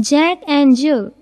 Jack and Jill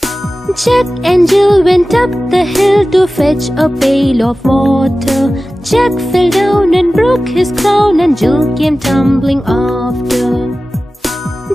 Jack and Jill went up the hill to fetch a pail of water. Jack fell down and broke his crown, and Jill came tumbling after.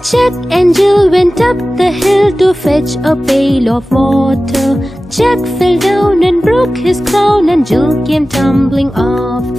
Jack and Jill went up the hill to fetch a pail of water. Jack fell down and broke his crown, and Jill came tumbling after.